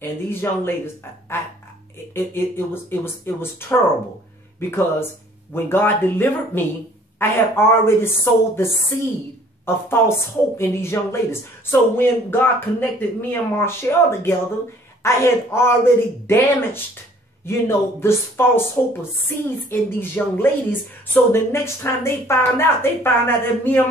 and these young ladies, I, I, it, it, it was it was it was terrible because when God delivered me, I had already sowed the seed of false hope in these young ladies. So when God connected me and Marchelle together, I had already damaged you know, this false hope of seeds in these young ladies. So the next time they found out, they found out that me and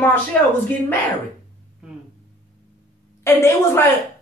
Marchelle was getting married. Hmm. And they was like,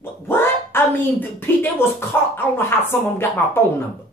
what? I mean, Pete, they was caught. I don't know how some of them got my phone number.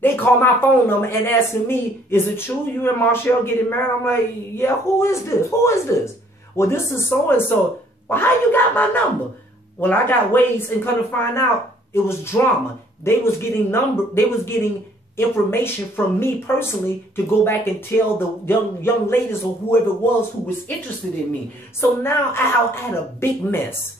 They called my phone number and asking me, is it true you and Marchelle getting married? I'm like, yeah, who is this? Who is this? Well, this is so-and-so. Well, how you got my number? Well, I got ways and come to find out it was drama. They was getting number. They was getting information from me personally to go back and tell the young young ladies or whoever it was who was interested in me. So now I, I had a big mess.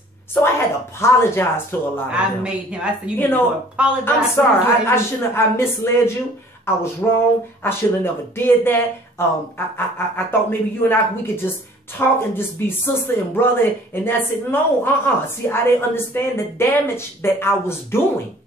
So I had to apologize to a lot of I them. made him. I said, you, you know, apologize. I'm sorry. I, I shouldn't. I misled you. I was wrong. I should have never did that. Um, I, I, I thought maybe you and I, we could just talk and just be sister and brother and that's it. No, uh-uh. See, I didn't understand the damage that I was doing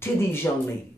to these young ladies.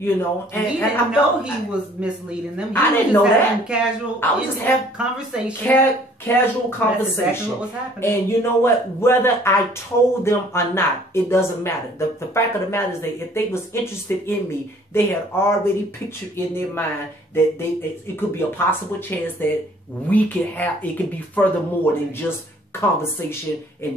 You know, and, he and I know he was misleading them. He I didn't know that. Casual, I was just having conversation. Ca casual conversation. That's exactly what was happening. And you know what? Whether I told them or not, it doesn't matter. The, the fact of the matter is that if they was interested in me, they had already pictured in their mind that they it, it could be a possible chance that we could have it could be further more than just conversation and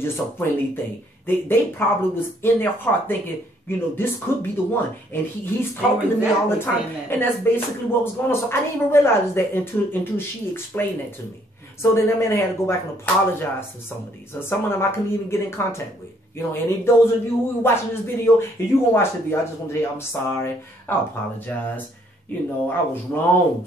just a friendly thing. They they probably was in their heart thinking you know, this could be the one. And he, he's talking to me all the time. That. And that's basically what was going on. So I didn't even realize that until until she explained that to me. So then that man had to go back and apologize to some of these. And some of them I couldn't even get in contact with. You know, and if those of you who are watching this video, if you gonna watch the video, I just want to say I'm sorry. I apologize. You know, I was wrong.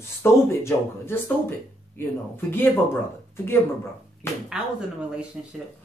Stupid joker. Just stupid. You know, forgive my brother. Forgive my brother. You know. I was in a relationship.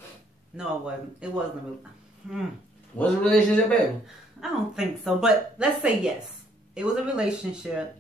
No, I wasn't. It wasn't a hmm. Was a relationship, baby? I don't think so, but let's say yes. It was a relationship,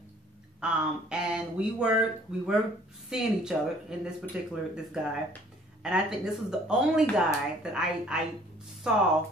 um, and we were we were seeing each other in this particular this guy, and I think this was the only guy that I I saw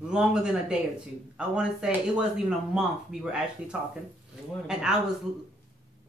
longer than a day or two. I want to say it wasn't even a month we were actually talking, and I was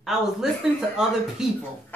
I was listening to other people.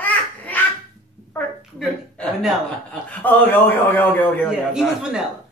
vanilla. Okay, okay, okay, okay, okay. Yeah, he was vanilla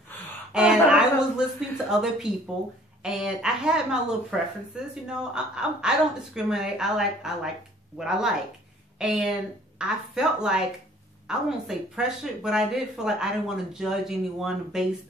and I was listening to other people, and I had my little preferences. You know, I, I, I don't discriminate. I like I like what I like, and I felt like I won't say pressure, but I did feel like I didn't want to judge anyone based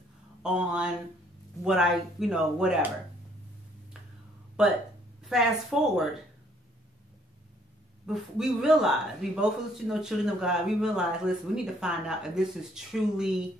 on what I, you know, whatever. But fast forward, we realized, we both was, you know, children of God, we realized, listen, we need to find out if this is truly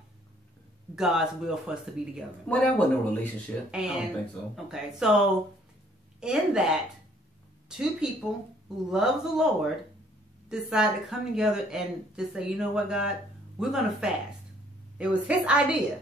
God's will for us to be together. Well, that wasn't a relationship. And, I don't think so. Okay, so in that, two people who love the Lord decide to come together and just say, you know what, God, we're going to fast. It was his idea.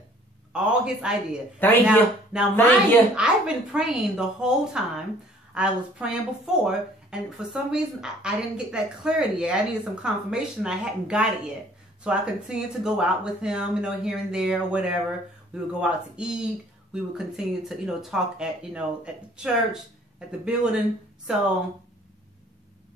All his idea. Thank now, you. Now, Thank mind you. I've been praying the whole time. I was praying before, and for some reason, I, I didn't get that clarity yet. I needed some confirmation. I hadn't got it yet. So I continued to go out with him, you know, here and there or whatever. We would go out to eat. We would continue to, you know, talk at, you know, at the church, at the building. So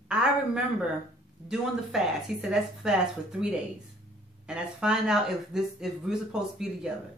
I remember doing the fast. He said, let's fast for three days. And let's find out if this, if we're supposed to be together.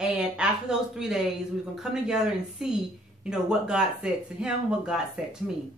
And after those three days, we are going to come together and see, you know, what God said to him, what God said to me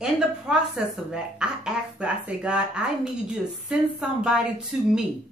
in the process of that, I asked God, I said, God, I need you to send somebody to me.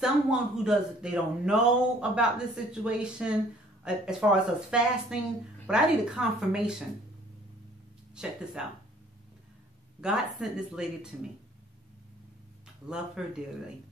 Someone who does they don't know about this situation uh, as far as us fasting, but I need a confirmation. Check this out. God sent this lady to me. Love her dearly.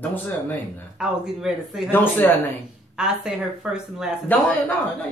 Don't say her name now. I was getting ready to say her name. Don't name. say her name. I say her first and last. Don't, no, no,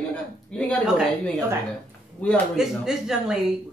you ain't got to go okay. there. You ain't got to okay. go there. We already this, know. This young lady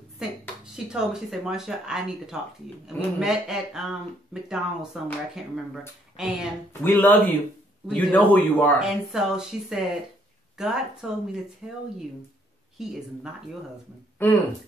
she told me, she said, Marcia, I need to talk to you. And we mm-hmm. met at um, McDonald's somewhere, I can't remember. And we love you. We you do. know who you are. And so she said, God told me to tell you he is not your husband. Mm.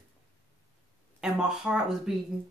And my heart was beating.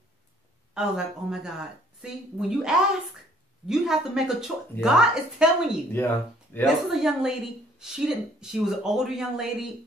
I was like, oh my God. See, when you ask, you have to make a choice. Yeah. God is telling you. Yeah. yeah. This is a young lady she didn't. She was an older young lady,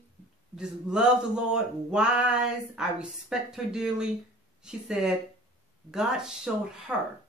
just loved the Lord, wise. I respect her dearly. She said, God showed her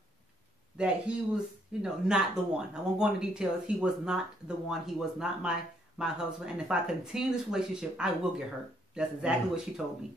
that He was, you know, not the one. I won't go into details. He was not the one. He was not my my husband. And if I continue this relationship, I will get hurt. That's exactly mm. what she told me.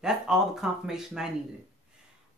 That's all the confirmation I needed.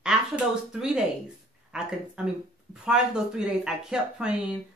After those three days, I could. I mean, prior to those three days, I kept praying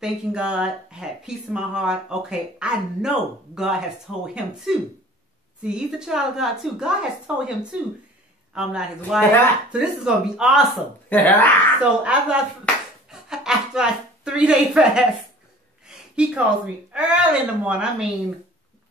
thanking God, had peace in my heart. Okay, I know God has told him too. See, he's a child of God too. God has told him too. I'm not his wife. so this is gonna be awesome. so after I, after I three day fast, he calls me early in the morning. I mean,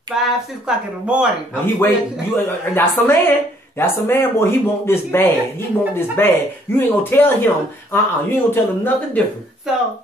five, six o'clock in the morning. Well, he wait. You, uh, that's a man. That's a man, boy. He want this bad. He want this bad. You ain't gonna tell him. Uh uh You ain't gonna tell him nothing different. So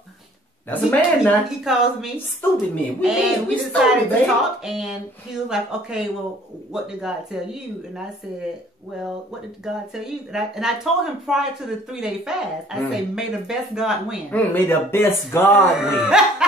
that's he, a man now. He, he calls me. Stupid man. We and we, we decided stupid, to talk and he was like, okay, well, what did God tell you? And I said, well, what did God tell you? And I, and I told him prior to the three day fast, I mm. say, may the best God win. Mm, may the best God win.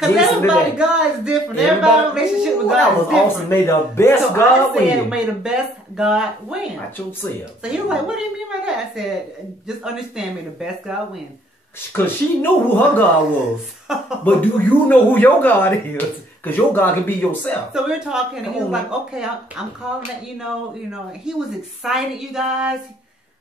Because everybody, God is different. Everybody, relationship with God was different. awesome. May the best so God I said, win. May the best God win. Not yourself. So he was like, what do you mean by that? I said, just understand, may the best God win. Because she knew who her God was. but do you know who your God is? Because your God can be yourself. So we were talking, and Come he was on, like, okay, I'm, I'm calling it, you know, you know. He was excited, you guys.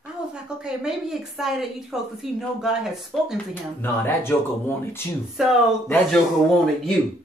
I was like, okay, maybe he excited you because he know God has spoken to him. No, that joker wanted you. So that joker wanted you.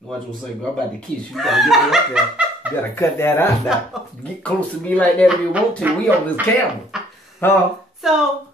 Watch what say, I'm about to kiss you. You gotta get up there. You gotta cut that out now. Get close to me like that if you want to. We on this camera. Huh? So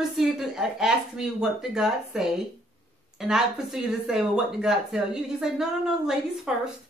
proceeded to ask me what did God say, and I proceeded to say, well, what did God tell you? He said, no, no, no, ladies first.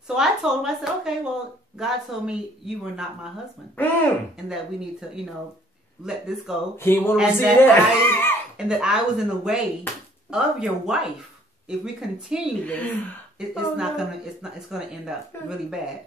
So I told him, I said, okay, well, God told me you were not my husband, mm. and that we need to, you know, let this go. He wanted and to see that, that. I, and that I was in the way of your wife. If we continue this, it, it's oh, not no. gonna, it's not, it's gonna end up really bad.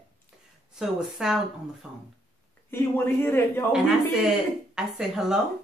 So it was silent on the phone. He want to hear that, y'all. And I said, I said hello,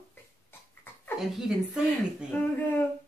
and he didn't say anything. Oh,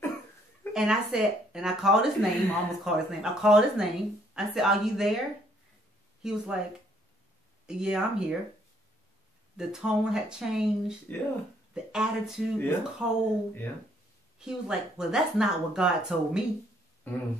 and I said, and I called his name. I almost called his name. I called his name. I said, "Are you there?" He was like, "Yeah, I'm here." The tone had changed. Yeah. The attitude yeah. was cold. Yeah. He was like, "Well, that's not what God told me." Mm.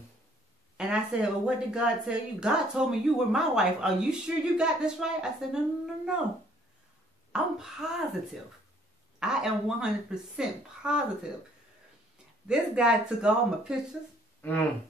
And I said, Well, what did God tell you? God told me you were my wife. Are you sure you got this right? I said, No, no, no, no. I'm positive. I am 100% positive. This guy took all my pictures, mm.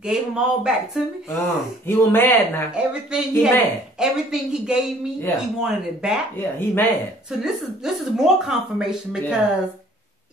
gave them all back to me. Mm. He was mad now. Everything he, he had, mad. Everything he gave me, yeah. he wanted it back. Yeah, he mad. So this is this is more confirmation because yeah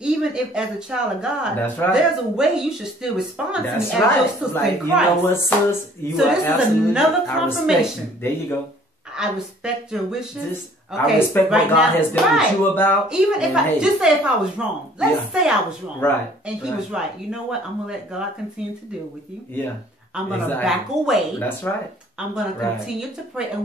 even if as a child of God, that's right. There's a way you should still respond that's to me right. as your sister like, in Christ. You know what, sis? You so this is another confirmation. There you go. I respect your wishes. This, okay, I respect right what God now, has done right. with you about. Even if I hey. just say if I was wrong, let's yeah. say I was wrong, right? And he right. was right. You know what? I'm gonna let God continue to deal with you. Yeah. I'm gonna exactly. back away. That's right. I'm gonna continue to pray, and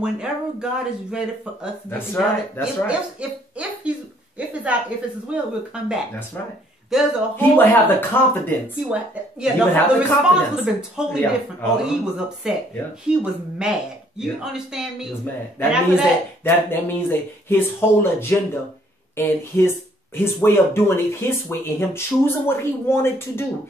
whenever God is ready for us to That's right. That's if, right. If, if if he's if it's out if it's his will, we'll come back. That's right. There's a whole. He would have the confidence. He would. Yeah, he the, would have the, the response confidence. would have been totally yeah. different. Uh-huh. Oh, he was upset. Yeah. He was mad. You yeah. understand me? He was mad. That means that, that that means that his whole agenda and his his way of doing it his way and him choosing what he wanted to do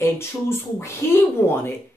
and choose who he wanted.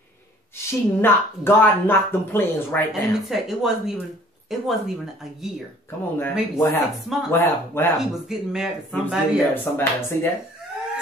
She knocked God knocked them plans right and let me tell you, it wasn't even it wasn't even a year. Come on now. Maybe what six happened? months. What happened? What happened? He was getting married to somebody he was getting. Married to somebody else. See that?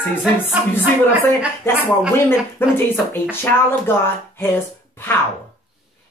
See, see, you see what I'm saying? That's why women, let me tell you something, a child of God has power.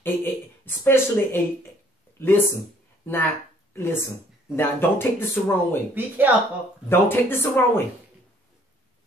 A, a, especially a, listen, now, listen, now don't take this the wrong way. Be careful. Don't take this the wrong way.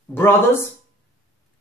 Brothers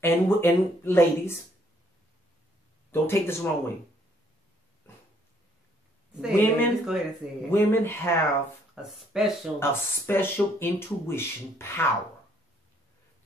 and, and ladies, don't take this the wrong way. Say women, go ahead and say it. women have a special, a special intuition power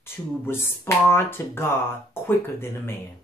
to respond to God quicker than a man.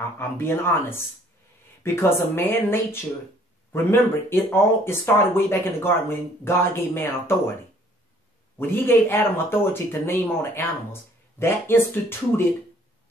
I'm being honest. Because a man nature, remember, it all it started way back in the garden when God gave man authority. When he gave Adam authority to name all the animals, that instituted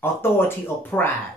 authority of pride.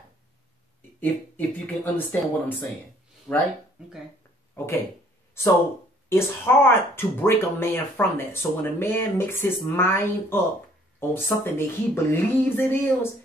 If if you can understand what I'm saying, right? Okay. Okay. So it's hard to break a man from that. So when a man makes his mind up on something that he believes it is,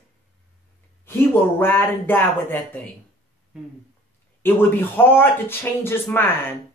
he will ride and die with that thing. Hmm. It would be hard to change his mind,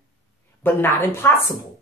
but not impossible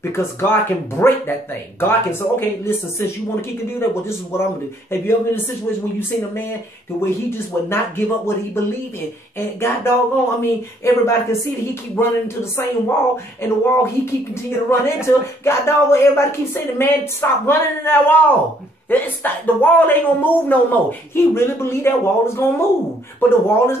because God can break that thing. God can say, okay, listen, since you want to keep doing that, well, this is what I'm going to do. Have you ever been in a situation where you've seen a man the way he just would not give up what he believed in? And God doggone, I mean, everybody can see that he keep running into the same wall, and the wall he keep continuing to run into. God doggone, everybody keeps saying, man, stop running in that wall. It's the wall ain't gonna move no more. He really believe that wall is gonna move. But the wall is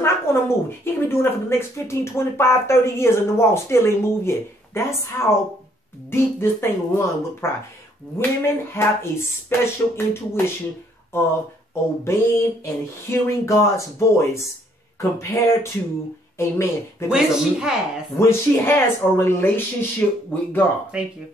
not gonna move. He can be doing that for the next 15, 25, 30 years and the wall still ain't moved yet. That's how deep this thing run with pride. Women have a special intuition of obeying and hearing God's voice compared to a man. Because When she has. When she has a relationship with God. Thank you.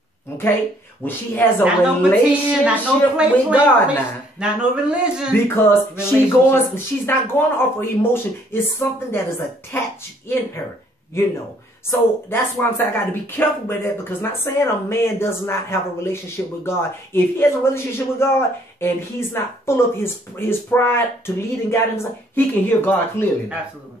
Okay? When she has a not relationship no pretend, no play, with play, God play, now. Not no religion. Because she goes she's not going off her emotion. It's something that is attached in her, you know. So that's why I'm saying I got to be careful with that because not saying a man does not have a relationship with God. If he has a relationship with God and he's not full of his his pride to lead and guide himself, he can hear God clearly. Absolutely.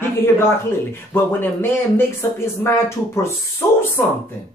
He can hear God clearly. But when a man makes up his mind to pursue something,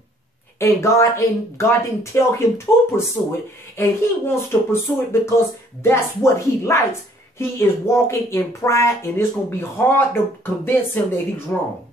and God and God didn't tell him to pursue it, and he wants to pursue it because that's what he likes, he is walking in pride, and it's going to be hard to convince him that he's wrong.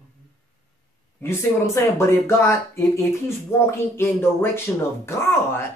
You see what I'm saying? But if God, if, if he's walking in direction of God,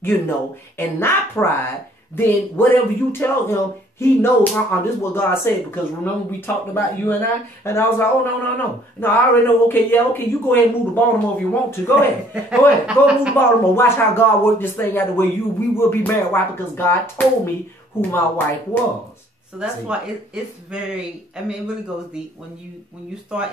you know, and not pride, then whatever you tell him, he knows, uh-uh, this is what God said. Because remember we talked about you and I? And I was like, oh, no, no, no. No, I already know. Okay, yeah, okay, you go ahead and move to Baltimore if you want to. Go ahead. go ahead. Go move to Baltimore. Watch how God worked this thing out the way you, we will be married. Why? Because God told me who my wife was. So that's See? why it, it's very. I mean, it really goes deep when you when you start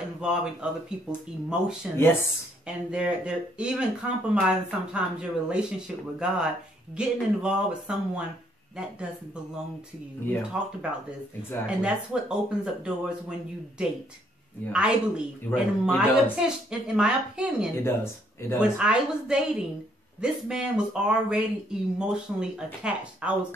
involving other people's emotions. Yes. And they're they're even compromising sometimes your relationship with God, getting involved with someone that doesn't belong to you. Yeah. We talked about this. Exactly. And that's what opens up doors when you date. Yeah. I believe. Right. In my opinion, in, my opinion, it does. It does. When I was dating, this man was already emotionally attached. I was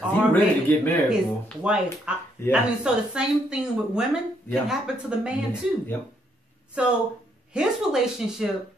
already ready to get married. His boy. wife. I, yeah. I mean, so the same thing with women can happen to the man yeah. too. Yep. So his relationship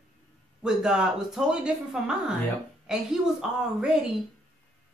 with God was totally different from mine. Yep. And he was already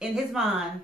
in his mind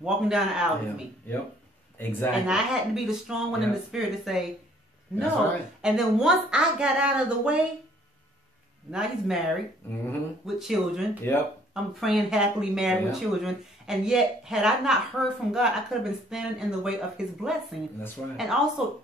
walking down the aisle yep. with me. Yep. Exactly. And I had to be the strong one in the spirit to say no. Right. And then once I got out of the way, now he's married mm-hmm. with children. Yep. I'm praying happily married with children. And yet, had I not heard from God, I could have been standing in the way of his blessing. That's right. And also,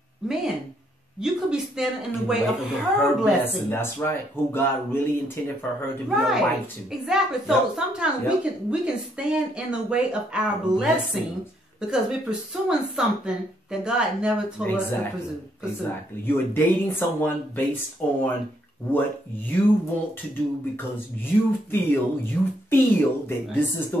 men, you could be standing in the, in way, way, of, of her, her blessing. blessing. That's right. Who God really intended for her to right. be a wife to. Exactly. So yep. sometimes yep. we can we can stand in the way of our blessing because we're pursuing something that God never told exactly. us to pursue. Exactly. You're dating someone based on what you want to do because you feel you feel that right. this is the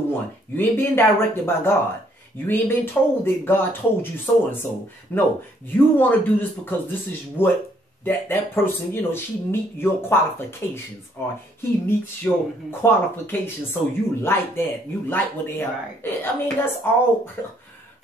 one. You ain't being directed by God. You ain't been told that God told you so and so. No, you want to do this because this is what that that person, you know, she meet your qualifications or he meets your mm -hmm. qualifications. So you like that. You like what they are. Right. I mean, that's all.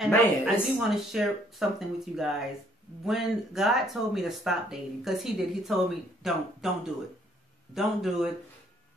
And man, I, I do want to share something with you guys when God told me to stop dating, because he did, he told me, don't, don't do it. Don't do it.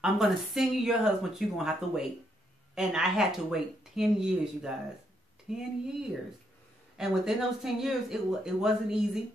I'm going to send you your husband, you're going to have to wait. And I had to wait 10 years, you guys. 10 years. And within those 10 years, it, it wasn't easy.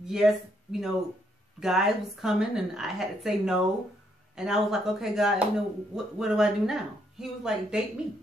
Yes, you know, guys was coming and I had to say no. And I was like, okay, God, you know, what, what do I do now? He was like, date me.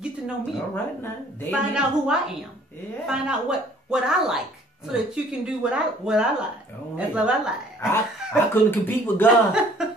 Get to know me. All right now. Date Find me. out who I am. Yeah. Find out what, what I like so mm. that you can do what I what I like. That's what I like. I, I couldn't compete with God.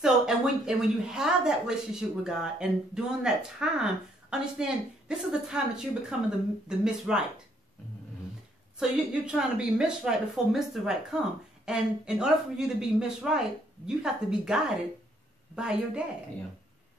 so and when and when you have that relationship with God and during that time, understand this is the time that you're becoming the the Miss Right. Mm-hmm. So you, you're trying to be Miss Right before Mr. Right come. And in order for you to be Miss Right, you have to be guided by your dad. Yeah.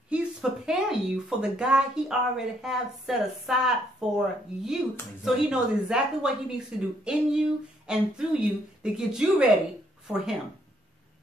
He's preparing you for the guy he already have set aside for you. Exactly. So he knows exactly what he needs to do in you and through you to get you ready for him.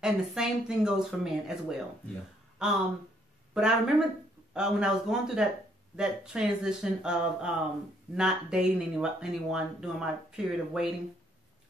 And the same thing goes for men as well. Yeah. Um, but I remember uh, when I was going through that that transition of um, not dating anyone, anyone during my period of waiting,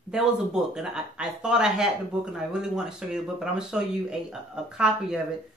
there was a book, and I, I thought I had the book, and I really want to show you the book, but I'm gonna show you a a, a copy of it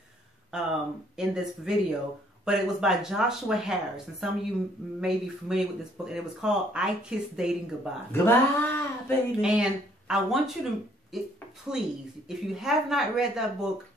um, in this video. But it was by Joshua Harris, and some of you may be familiar with this book, and it was called "I Kiss Dating Goodbye." Goodbye, baby. And I want you to, it, please, if you have not read that book,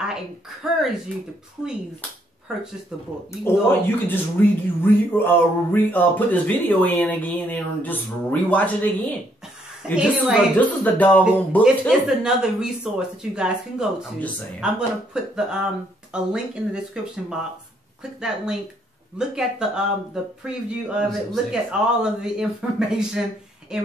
I encourage you to please purchase the book. You or go, you can just re, re, uh, re uh, put this video in again and just rewatch it again. anyway, this, is the, this is the doggone book. It's, it's, another resource that you guys can go to. I'm just saying. I'm gonna put the um a link in the description box. Click that link. Look at the um the preview of it. Look at all of the information in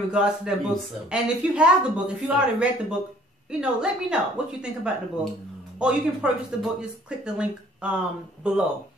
regards to that book. And if you have the book, if you already read the book, you know, let me know what you think about the book. Mm. Or you can purchase the book. Just click the link um, below.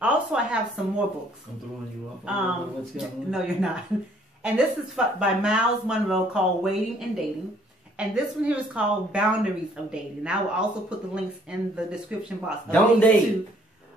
Also, I have some more books. I'm throwing you off. Um, What's going No, you're not. And this is by Myles Munroe called Waiting and Dating. And this one here is called Boundaries of Dating. And I will also put the links in the description box. Don't date.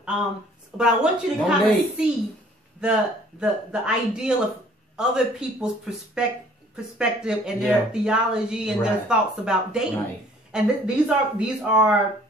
Um, but I want you to Don't kind date. of see the the the ideal of other people's perspective perspective and yeah. their theology and right. their thoughts about dating. Right. And th- these are these are,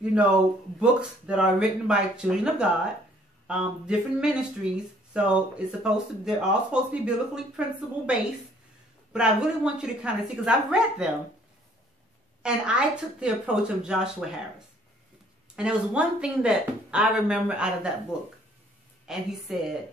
you know, books that are written by children of God, um, different ministries. So it's supposed to they're all supposed to be biblically principle based. But I really want you to kind of see because I've read them, and I took the approach of Joshua Harris. And there was one thing that I remember out of that book, and he said,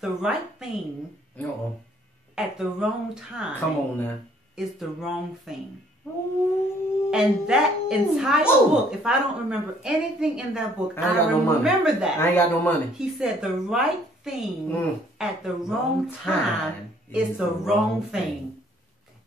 "The right thing." Uh-oh at the wrong time. Come on now. Is the wrong thing. Ooh. And that entire Ooh. book, if I don't remember anything in that book, I, I remember no that. I ain't got no money. He said the right thing mm. at the wrong, wrong time, time is, is the, wrong, wrong thing. thing.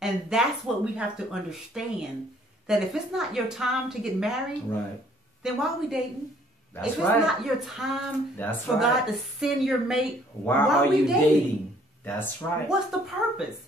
And that's what we have to understand. That if it's not your time to get married, right. then why are we dating? That's if it's right. not your time that's for right. God to send your mate, why, why are, we you dating? dating? That's right. What's the purpose?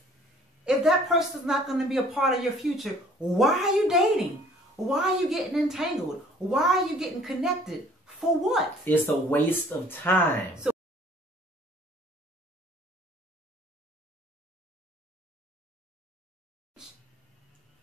If that person is not going to be a part of your future, why are you dating? Why are you getting entangled? Why are you getting connected? For what? It's a waste of time. So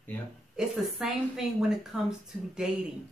yeah. It's the same thing when it comes to dating.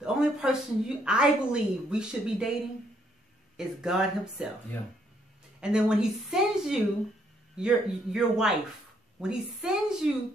The only person you I believe we should be dating is God himself. Yeah. And then when he sends you your your wife, when he sends you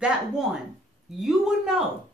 that one, you will know.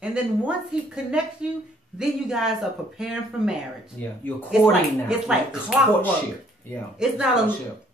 And then once he connects you, then you guys are preparing for marriage. Yeah, you're courting it's like, now. It's like it's clockwork. Courtship. Yeah, it's not courtship.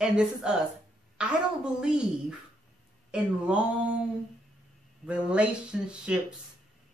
a. And this is us. I don't believe in long relationships.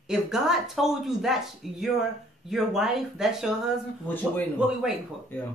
If God told you that's your your wife, that's your husband, what you waiting? What we waiting for? Yeah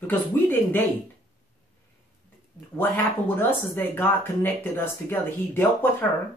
because we didn't date. What happened with us is that God connected us together. He dealt with her,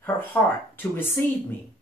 her heart to receive me.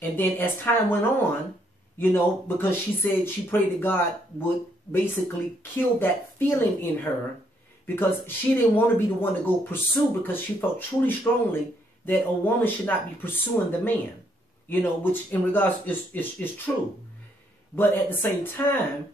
And then as time went on, you know, because she said she prayed that God would basically kill that feeling in her because she didn't want to be the one to go pursue because she felt truly strongly that a woman should not be pursuing the man, you know, which in regards is, is, is true. But at the same time,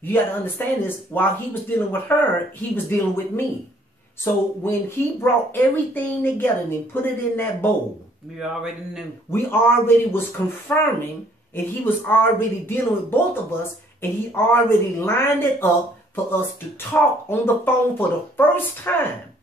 you got to understand this. While he was dealing with her, he was dealing with me. So when he brought everything together and put it in that bowl, we already knew. We already was confirming, and he was already dealing with both of us, and he already lined it up for us to talk on the phone for the first time.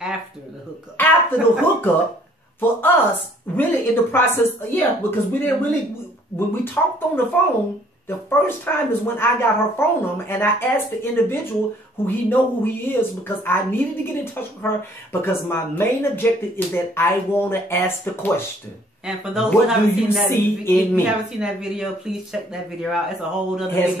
After the hookup. After the hookup, for us, really in the process, yeah, because we didn't really, when we talked on the phone, the first time is when I got her phone number and I asked the individual who he know who he is because I needed to get in touch with her because my main objective is that I want to ask the question. And for those what who haven't seen that, if you haven't seen that video, please check that video out. It's a whole other. Has video.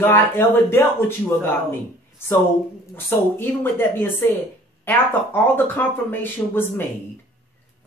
God ever dealt with you about so, me? So, so even with that being said, after all the confirmation was made,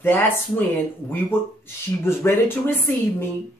that's when we were she was ready to receive me.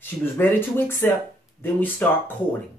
She was ready to accept. Then we start courting.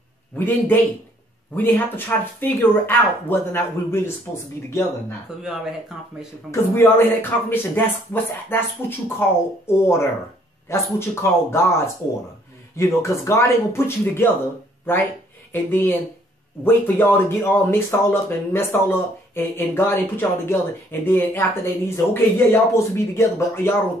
We didn't date. We didn't have to try to figure out whether or not we're really supposed to be together or not. Because we already had confirmation from Because we already had confirmation. That's what's that's what you call order. That's what you call God's order. Mm-hmm. You know, because God ain't gonna put you together, right? And then wait for y'all to get all mixed all up and messed all up, and, and God ain't put y'all together. And then after that, He said, okay, yeah, y'all supposed to be together, but y'all don't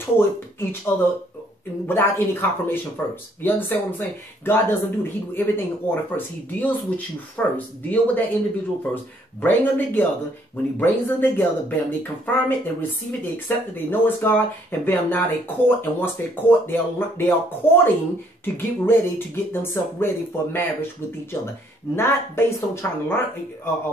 toy each other without any confirmation first. You understand what I'm saying? God doesn't do that. He do everything in order first. He deals with you first. Deal with that individual first. Bring them together. When he brings them together, bam, they confirm it, they receive it, they accept it, they know it's God, and bam, now they court. And once they court, they are they are courting to get ready to get themselves ready for marriage with each other. Not based on trying to learn, uh,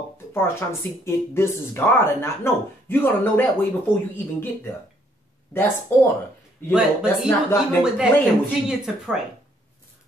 uh, as far as trying to see if this is God or not. No, you're gonna know that way before you even get there. That's order. You but know, but that's even, not even with that, playing with continue to pray.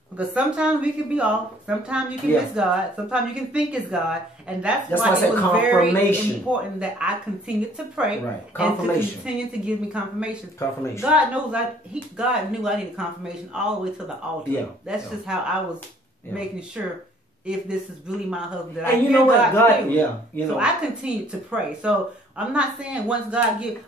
Because sometimes we can be off. Sometimes you can Yeah. miss God. Sometimes you can think it's God. And that's, That's why, why it was very important that I continue to pray. Right. And to continue to give me confirmation. Confirmation. God knows I he God knew I needed confirmation all the way to the altar. Yeah. That's Yeah. just how I was Yeah. making sure if this is really my husband that I And you know what? God God, yeah, you know. So I continue to pray. So I'm not saying once God give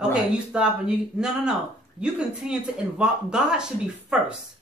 okay, Right. you stop and you no no no. You continue to involve God should be first.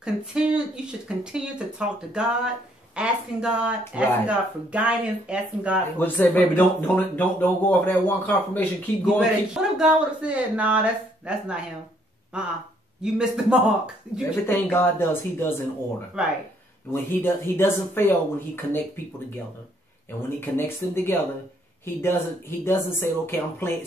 Continue you should continue to talk to God, asking God, asking Right. God for guidance, asking God for What you say, baby? Don't don't don't don't go off that one confirmation. Keep going. better- Keep, what if God would have said, nah, that's that's not him. Uh uh You missed the mark. You everything God does, He does in order. Right. When He does, He doesn't fail when He connect people together, and when He connects them together, He doesn't He doesn't say, okay, I'm playing.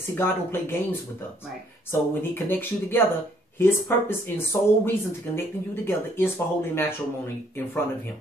See, God don't play games with us. Right. So when He connects you together, His purpose and sole reason to connecting you together is for holy matrimony in front of Him,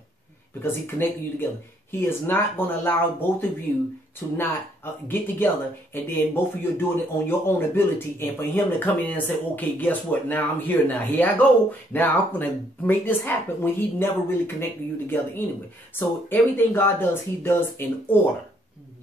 because He connected you together. He is not going to allow both of you to not uh, get together and then both of you are doing it on your own ability and for him to come in and say, okay, guess what? Now I'm here now. Here I go. Now I'm going to make this happen when he never really connected you together anyway. So everything God does, he does in order.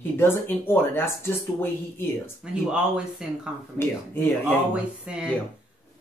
He does it in order. That's just the way he is. And he will always send confirmation. Yeah, He yeah, will yeah, always yeah. send Yeah.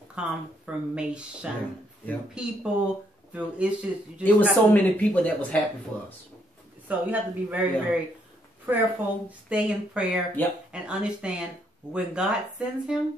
confirmation Yeah, through people, through issues. It was so to- many people that was happy for us. So you have to be very, very prayerful. Stay in prayer. Yep. And understand when God sends him,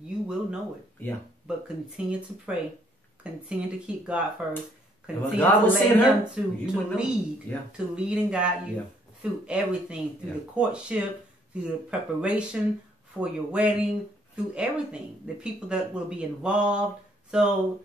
you will know it. Yeah. But continue to pray. Continue to keep God first. Continue God to will let her, him to, to lead. Yeah. To lead and guide you Yeah. Through everything. Through Yeah. the courtship, through the preparation for your wedding, through everything. The people that will be involved. So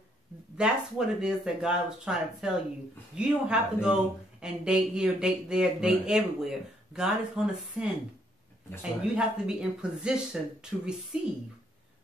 that's what it is that God was trying to tell you. You don't have to go and date here, date there, date Right. everywhere. God is going to send. That's And right. you have to be in position to receive.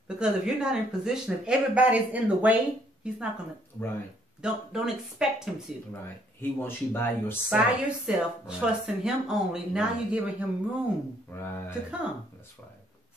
Because if you're not in position, if everybody's in the way, he's not gonna right. don't don't expect him to. Right. He wants you by yourself. By yourself, Right. trusting him only, now Right. you're giving him room Right. to come. That's right.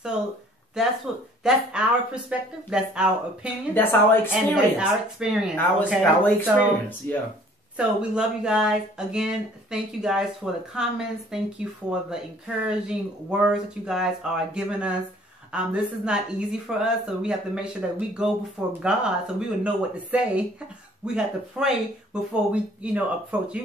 So that's what that's our perspective, that's our opinion. That's our and experience. that's our experience. Our, okay? our So- experience. yeah. So we love you guys. Again, thank you guys for the comments. Thank you for the encouraging words that you guys are giving us. Um, this is not easy for us, so we have to make sure that we go before God so we would know what to say. we have to pray before we, you know, approach you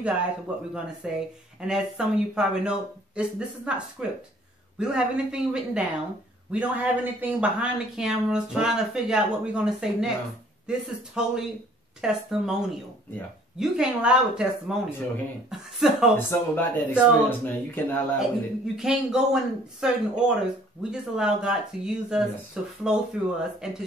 guys with what we're going to say. And as some of you probably know, it's, this is not script. We don't have anything written down. We don't have anything behind the cameras trying to figure out what we're going to say next. No. This is totally testimonial. Yeah. You can't lie with testimonial. Sure can. So There's something about that So- experience, man. You cannot lie with you, it. you can't go in certain orders. We just allow God to use us, Yes. to flow through us, and to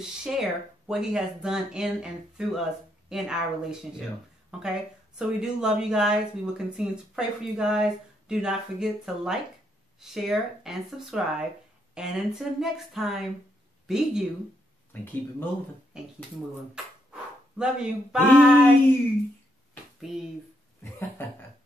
share what He has done in and through us in our relationship. Yeah. Okay? So we do love you guys. We will continue to pray for you guys. Do not forget to like, share, and subscribe. And until next time, be you And keep it moving. and keep it moving. Love you. Bye. Bye. Peace.